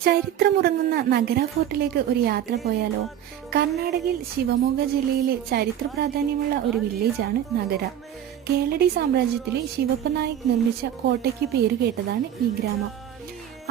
ചരിത്രമുറങ്ങുന്ന നഗര ഫോർട്ടിലേക്ക് ഒരു യാത്ര പോയാലോ? കർണാടകയിൽ ശിവമോഗ ജില്ലയിലെ ചരിത്ര പ്രാധാന്യമുള്ള ഒരു വില്ലേജാണ് നഗര. കേളടി സാമ്രാജ്യത്തിലെ ശിവപ്പ നായിക് നിർമ്മിച്ച കോട്ടയ്ക്ക് പേര് കേട്ടതാണ് ഈ ഗ്രാമം.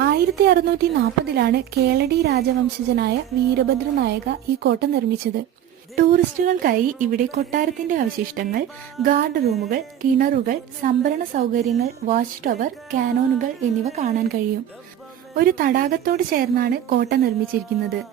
ആയിരത്തി അറുന്നൂറ്റി നാൽപ്പതിലാണ് കേളടി രാജവംശജനായ വീരഭദ്ര നായക ഈ കോട്ട നിർമ്മിച്ചത്. ടൂറിസ്റ്റുകൾക്കായി ഇവിടെ കൊട്ടാരത്തിന്റെ അവശിഷ്ടങ്ങൾ ഗാർഡ് റൂമുകൾ കിണറുകൾ സംഭരണ സൗകര്യങ്ങൾ വാച്ച് ടവർ കാനോനുകൾ എന്നിവ കാണാൻ കഴിയും. ഒരു തടാകത്തോട് ചേർന്നാണ് കോട്ട നിർമ്മിച്ചിരിക്കുന്നത്.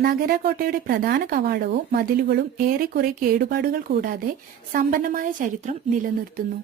നഗര കോട്ടയുടെ പ്രധാന കവാടവും മതിലുകളും ഏറെക്കുറെ കേടുപാടുകൾ കൂടാതെ സമ്പന്നമായ ചരിത്രം നിലനിർത്തുന്നു.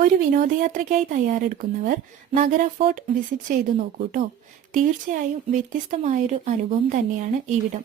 ഒരു വിനോദയാത്രയ്ക്കായി തയ്യാറെടുക്കുന്നവർ നഗര ഫോർട്ട് വിസിറ്റ് ചെയ്തു നോക്കൂട്ടോ. തീർച്ചയായും വ്യത്യസ്തമായൊരു അനുഭവം തന്നെയാണ് ഇവിടം.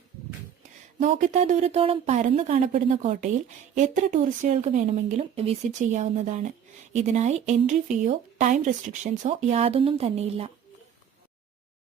നോക്കിത്താ ദൂരത്തോളം പരന്നു കാണപ്പെടുന്ന കോട്ടയിൽ എത്ര ടൂറിസ്റ്റുകൾക്ക് വേണമെങ്കിലും വിസിറ്റ് ചെയ്യാവുന്നതാണ്. ഇതിനായി എൻട്രി ഫീയോ ടൈം റെസ്ട്രിക്ഷൻസോ യാതൊന്നും തന്നെയില്ല.